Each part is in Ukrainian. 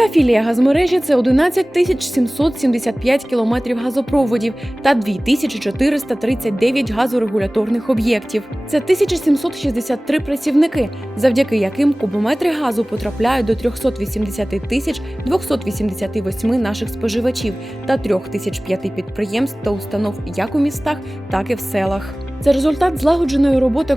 Міська філія газмережі це 11 тисяч 775 кілометрів газопроводів та 2439 газорегуляторних об'єктів. Це 1763 працівники, завдяки яким кубометри газу потрапляють до 380 тисяч 288 наших споживачів та 3005 підприємств та установ як у містах, так і в селах. Це результат злагодженої роботи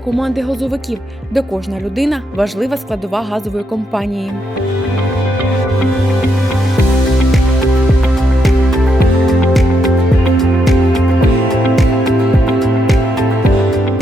команди газовиків, де кожна людина важлива складова газової компанії.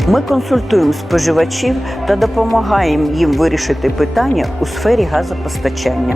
Ми консультуємо споживачів та допомагаємо їм вирішити питання у сфері газопостачання.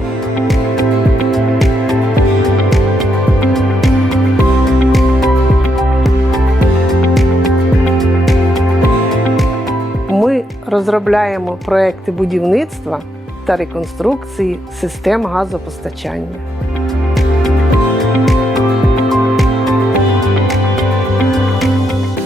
Ми розробляємо проекти будівництва та реконструкції систем газопостачання.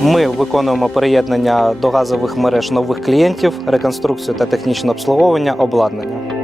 Ми виконуємо приєднання до газових мереж нових клієнтів, реконструкцію та технічне обслуговування обладнання.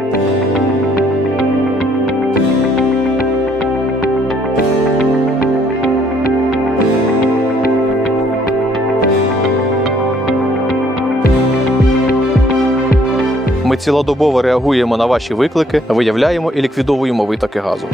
Ми цілодобово реагуємо на ваші виклики, виявляємо і ліквідовуємо витоки газу.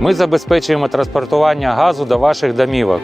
Ми забезпечуємо транспортування газу до ваших домівок.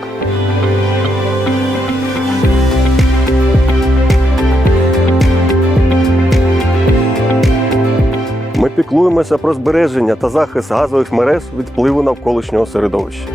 Ми піклуємося про збереження та захист газових мереж від впливу навколишнього середовища.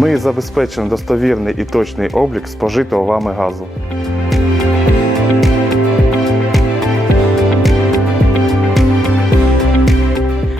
Ми забезпечуємо достовірний і точний облік спожитого вами газу.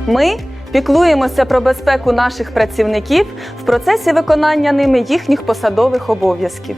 Ми піклуємося про безпеку наших працівників в процесі виконання ними їхніх посадових обов'язків.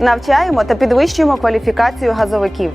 Навчаємо та підвищуємо кваліфікацію газовиків.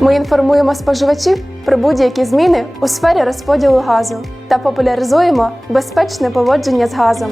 Ми інформуємо споживачів про будь-які зміни у сфері розподілу газу та популяризуємо безпечне поводження з газом.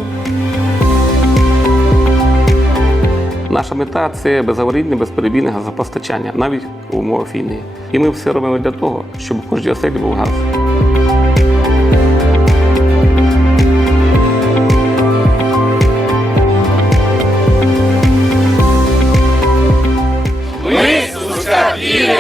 Наша мета це безаварійне, безперебійне газопостачання, навіть в умовах війни. І ми все робимо для того, щоб у кожній оселі був газ.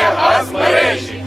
Філія газмережі.